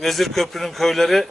Vezir Köprü'nün köyleri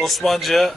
Osmancı'ya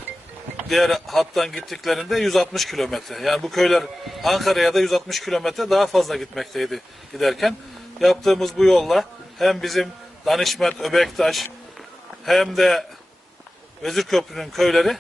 diğer hattan gittiklerinde 160 kilometre. Yani bu köyler Ankara'ya da 160 kilometre daha fazla gitmekteydi giderken. Yaptığımız bu yolla hem bizim Danişment, Öbektaş hem de Vezir Köprü'nün köyleri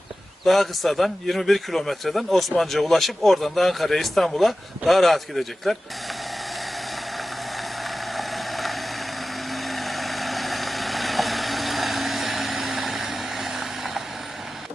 daha kısadan 21 kilometreden Osmancı'ya ulaşıp oradan da Ankara'ya, İstanbul'a daha rahat gidecekler.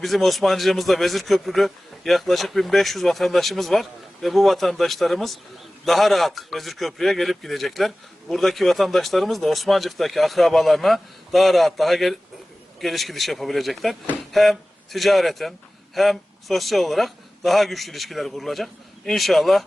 Bizim Osmancığımızda Vezir Köprülü yaklaşık 1500 vatandaşımız var ve bu vatandaşlarımız daha rahat Vezir Köprü'ye gelip gidecekler. Buradaki vatandaşlarımız da Osmancık'taki akrabalarına daha rahat, daha gel- geliş gidiş yapabilecekler. Hem ticareten hem sosyal olarak daha güçlü ilişkiler kurulacak. İnşallah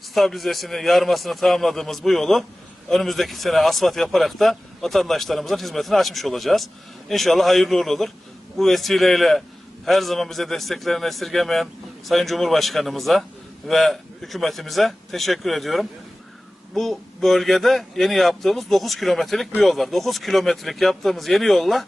stabilizesini, yarmasını tamamladığımız bu yolu önümüzdeki sene asfalt yaparak da vatandaşlarımızın hizmetini açmış olacağız. İnşallah hayırlı uğurlu olur. Bu vesileyle her zaman bize desteklerini esirgemeyen Sayın Cumhurbaşkanımıza ve hükümetimize teşekkür ediyorum. Bu bölgede yeni yaptığımız 9 kilometrelik bir yol var. 9 kilometrelik yaptığımız yeni yolla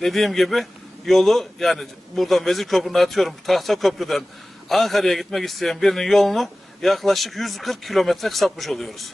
dediğim gibi yolu yani buradan Vezir Köprü'nü atıyorum Tahta Köprü'den Ankara'ya gitmek isteyen birinin yolunu yaklaşık 140 kilometre kısaltmış oluyoruz.